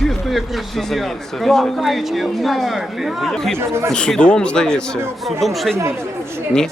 чисто як росіяни, конкретні, наглі. Судом, здається. Судом ще ні. Ні?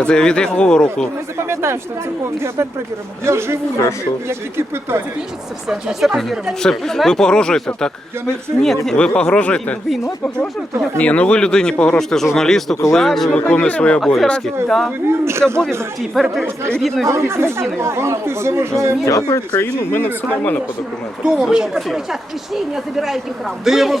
Це від якого року? Ми запам'ятаємо, що церковні опять перевіримо. Я живу на митниці, які питання? Закінчиться все, ми все перевіримо. Все, ви погрожуєте, так? Я не Ні, Ви погрожуєте? Війною погрожуєте? Ні, ну ви людині погрожуєте журналісту, коли він виконує свої обов'язки. Так, це обов'язок твій перед рідною країною. Вам хтось заважає Я мовити? перед країну, в мене все нормально по документам. Хто вам? Вы, которые сейчас пришли и меня забираете храм. Де я Вы, вас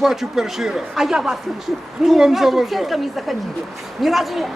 бачу перший раз? а я вас вижу. Кто Вы ни вам разу в заважал? церковь не заходили. Ни разу не...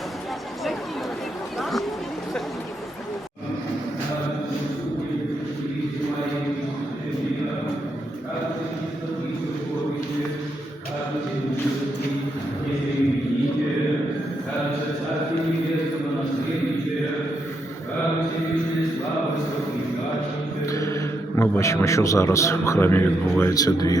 Ми бачимо, що зараз в храмі відбуваються дві,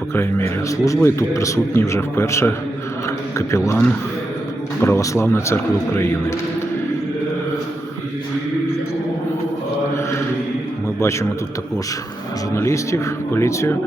по крайній мірі, служби. І тут присутній вже вперше капелан Православної церкви України. Ми бачимо тут також журналістів, поліцію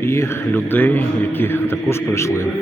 і людей, які також прийшли.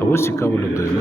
А ось цікава людина,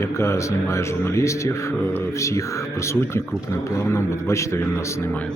яка знімає журналістів, е, всіх присутніх крупним планом. От бачите, він нас знімає.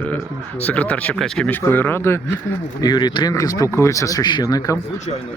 Е, Секретар Черкаської міської ради Юрій Тринкін спілкується з священником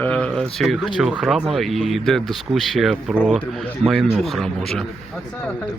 е, цього, храму і йде дискусія про майно храму вже. А це хай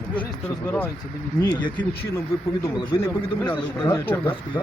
розбираються. Ні, яким чином ви повідомили? Ви не повідомляли управління Черкаської.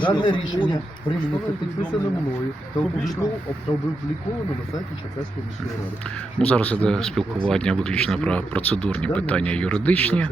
Дане рішення прийнято підписано мною та опубліковано на сайті Черкаської міської ради. Ну зараз іде спілкування виключно про процедурні питання юридичні.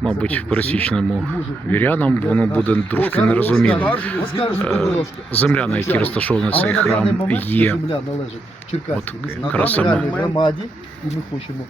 Мабуть, в пересічному вірянам воно буде трошки нерозуміло. Е, Земля, на якій розташований цей храм, є земля належить Черкаській От якраз саме. громаді, і ми хочемо,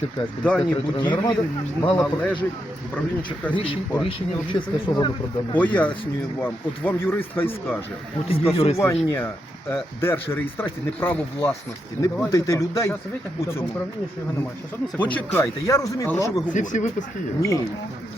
Черкаська Дані будівлі мала належить управлінню Черкаської рішення, партії. рішення вже скасовано про дану. Пояснюю вам, от вам юрист хай скаже. От і є. Скасування е, держреєстрації не право власності. Не путайте людей у цьому. управлінню, що його немає. Зараз одну секунду. Почекайте, я розумію, про що ви Ці всі говорите. виписки є. Ні,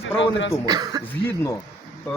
справа не в тому. Згідно е,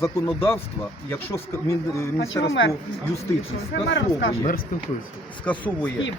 законодавства, якщо ска- Мін- е, Міністерство юстиції скасовує, Мер спілкується. скасовує Ну,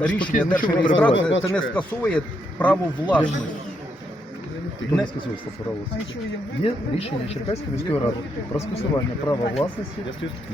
рішення спокійно, нічого не держреєстрації, це не скасовує право власності. Хто не скасується право власності? Є рішення Черкаської міської ради про скасування права власності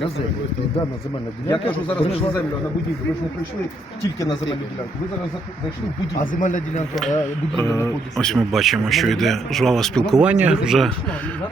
на землю. І дана земельна Я кажу зараз не за землю, а на будівлю. Ви ж не прийшли тільки на земельну ділянку. Ви зараз зайшли в А земельна ділянка е, будівля Е, знаходиться. Ось ми бачимо, що йде жваве спілкування. Вже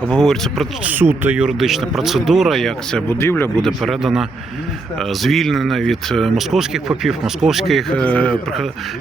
обговорюється про суто юридична процедура, як ця будівля буде передана, е, звільнена від московських попів, московських е,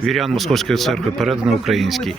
вірян московської церкви, передана українській.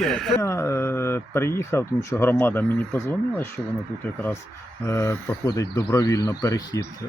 Приїхав, тому що громада мені позвонила, що воно тут якраз е, проходить добровільно перехід е,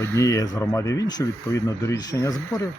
однієї з громади в іншу, відповідно до рішення зборів.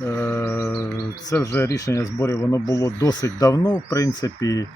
Е, це вже рішення зборів воно було досить давно, в принципі.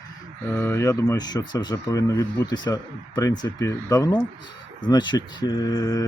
Я думаю, що це вже повинно відбутися в принципі давно. Значить,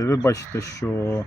ви бачите, що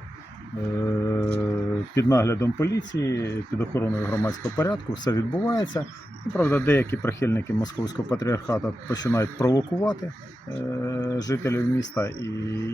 під наглядом поліції, під охороною громадського порядку все відбувається. Ну, Правда, деякі прихильники московського патріархату починають провокувати е, жителів міста і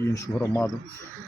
іншу громаду.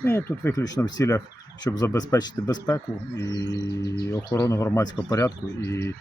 І тут виключно в цілях, щоб забезпечити безпеку і охорону громадського порядку і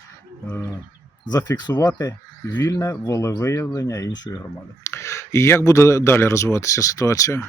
е, зафіксувати вільне волевиявлення іншої громади. І як буде далі розвиватися ситуація?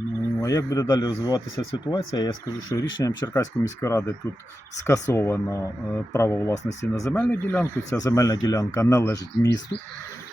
Ну, а як буде далі розвиватися ситуація? Я скажу, що рішенням Черкаської міської ради тут скасовано е, право власності на земельну ділянку. Ця земельна ділянка належить місту,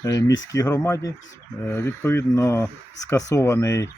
е, міській громаді. Е, Відповідно, скасований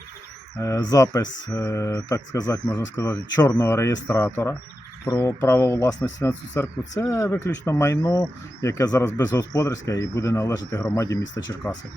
запис, так сказати, можна сказати, чорного реєстратора. Про право власності на цю церкву це виключно майно, яке зараз безгосподарське і буде належати громаді міста Черкаси.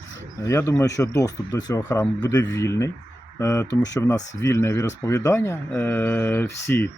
Я думаю, що доступ до цього храму буде вільний, тому що в нас вільне віросповідання. Е, Всі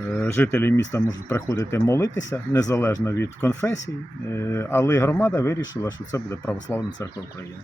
Е, Жителі міста можуть приходити молитися незалежно від конфесій, е, але громада вирішила, що це буде Православна церква України.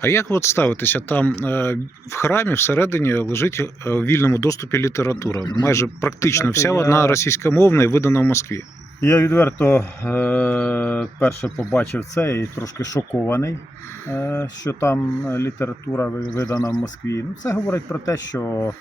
А як от ставитися? Там е, в храмі всередині лежить е, в вільному доступі література. Майже практично вся вона російськомовна і видана в Москві. Я відверто е, перше побачив це і трошки шокований, е, що там література видана в Москві. Ну, це говорить про те, що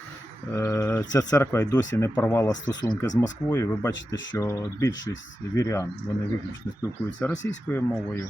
е, ця церква й досі не порвала стосунки з Москвою. Ви бачите, що більшість вірян вони виключно спілкуються російською мовою,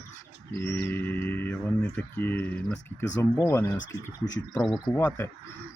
і вони такі наскільки зомбовані, наскільки хочуть провокувати.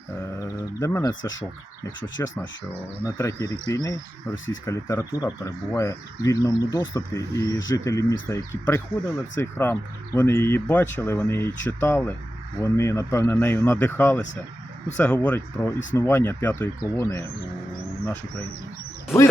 Е, Для мене це шок, якщо чесно, що на третій рік війни російська література перебуває в вільному доступі, і жителі міста, які приходили в цей храм, вони її бачили, вони її читали, вони напевне нею надихалися. Ну, це говорить про існування п'ятої колони у нашій країні. Ви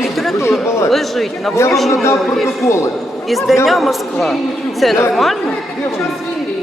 література лежить на Я вам надав мові. Протоколи. Іздання Москва. Це нормально?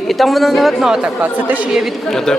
І там вона не одна така. Це те, що я відкрила. Та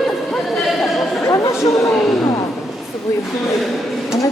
ну що вона?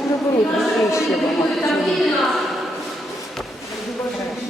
Приберуть, ще багато.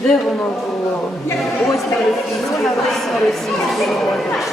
Де воно було? Ось на російській, ось на російській.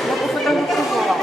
Я пофотографувала.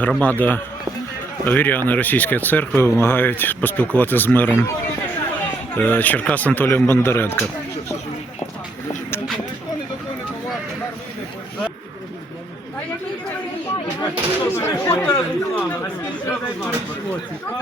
Громада віряни Російської церкви вимагають поспілкуватися з мером е, Черкас Анатолієм Бондаренко.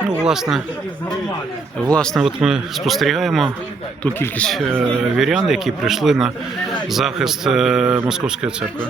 Ну, власне, власне, от ми спостерігаємо ту кількість е, вірян, які прийшли на захист е, Московської церкви.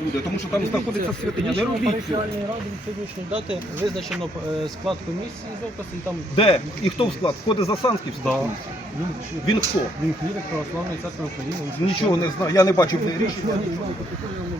Буде, тому що там знаходиться святиня. Не робіть. цього. Парафіальної ради від сьогоднішньої дати визначено е, склад комісії з опису, і там Де? І хто в склад? Входить Засанський в склад? він, Він хто? він клірик Православної церкви України. Він Нічого не знаю, я не бачив рішення.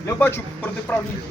Я бачу протиправні дії.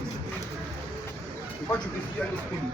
Бачу бездіяльність поліції.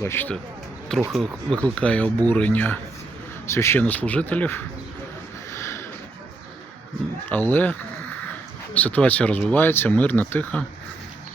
Бачите, трохи викликає обурення священнослужителів. Але ситуація розвивається, мирно, тихо.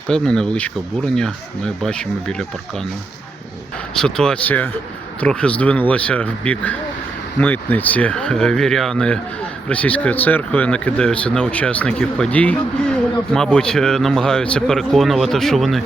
Певне невеличке обурення ми бачимо біля паркану. Ситуація трохи здвинулася в бік митниці. Е, Віряни російської церкви накидаються на учасників подій. Мабуть, е, намагаються переконувати, що вони,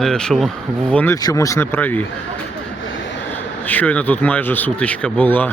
е, що вони в чомусь не праві. Щойно тут майже сутичка була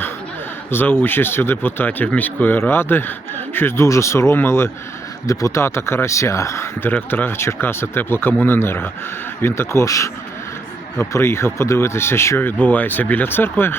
за участю депутатів міської ради. Щось дуже соромили депутата Карася, директора Черкаси Теплокомуненерго. Він також приїхав подивитися, що відбувається біля церкви.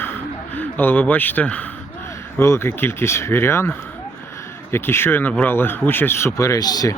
Але ви бачите велика кількість вірян, які щойно брали участь в суперечці.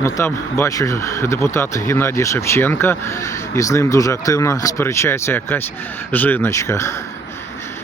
Ну там бачу депутат Геннадій Шевченка, і з ним дуже активно сперечається якась жіночка.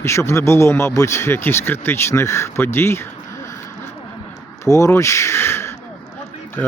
І щоб не було, мабуть, якихось критичних подій, поруч е,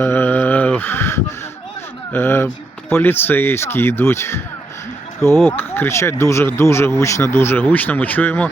е, поліцейські йдуть. О, кричать дуже дуже гучно, дуже гучно. Ми чуємо.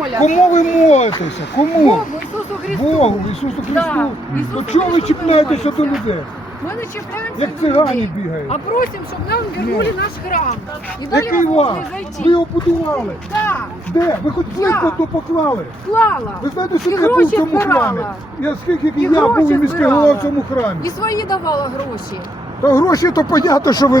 Кому ви молитеся? Кому? Богу, Ісусу Христу. Богу, Ісусу Христу. Да, То Ісусу чого ви чіпляєтеся до людей? Ми не чіпляємося Як до цигані людей, бігають. а просимо, щоб нам вернули наш храм. І далі Який ми вам? могли Ви його будували. Так, Де? Ви хоч плитку то поклали? клала. Ви знаєте, що я був в гроші цьому храмі? збирала. Я скільки І я був і міський збирала. голова в цьому храмі. І свої давала гроші. Та гроші то понятно, що ви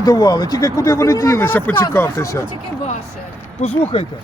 давали. Тільки куди вони Мені ділися, розказувати, поцікавтеся. що воно тільки ваше. Послухайте,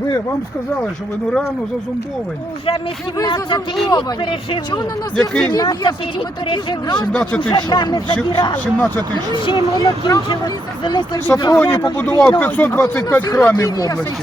ви вам сказали, що ви ну реально зазомбовані. Уже ми І ви 17 рік пережили. Чого на нас Який? сьогодні є? 17 Ми рік такі пережили. ж 17 Уже нами що? забирали. 17 що? Чим воно кінчилось? Великою Сафроній війною, побудував війною. 525 храмів в області.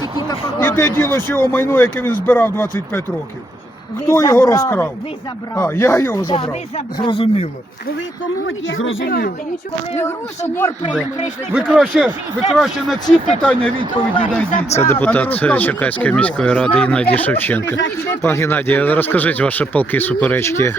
І І де ділося його майно, яке він збирав 25 років? Ви Хто його забрали, розкрав? Ви забрали. А, я його Да, забрав. ви забрали. Зрозуміло. Ви кому дякуєте? Зрозуміло. Коли гроші, собор прийшли, Ви краще, ви краще на ці питання відповіді знайдіть. Це депутат Черкаської міської ради Геннадій Шевченко. Пан Геннадій, розкажіть ваші палки суперечки.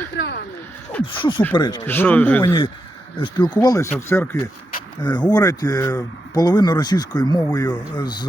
Що суперечки? Що е, спілкувалися в церкві, е, говорять е, половину російською мовою з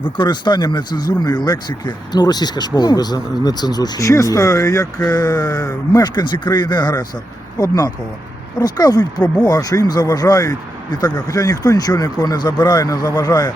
використанням нецензурної лексики. Ну, російська ж мова Ну, без нецензурщини. Чисто ніяк. як е, мешканці країни-агресор, однаково. Розказують про Бога, що їм заважають і таке. Хоча ніхто нічого нікого не забирає, не заважає.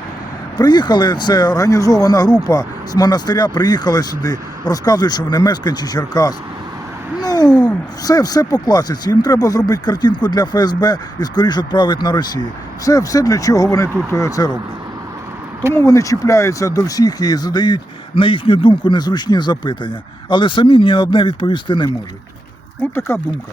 Приїхали, це організована група з монастиря, приїхали сюди, розказують, що вони мешканці Черкас. Ну, все, все по класиці. Їм треба зробити картинку для ФСБ і скоріше відправити на Росію. Все, все для чого вони тут е, це роблять. Тому вони чіпляються до всіх і задають, на їхню думку, незручні запитання. Але самі ні на одне відповісти не можуть. От така думка.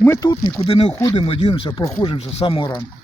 Ми тут нікуди не уходимо, ділимося, проходимося з самого ранку.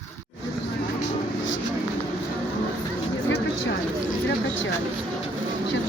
Зря качали, зря качали. Сейчас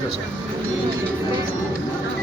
красивая.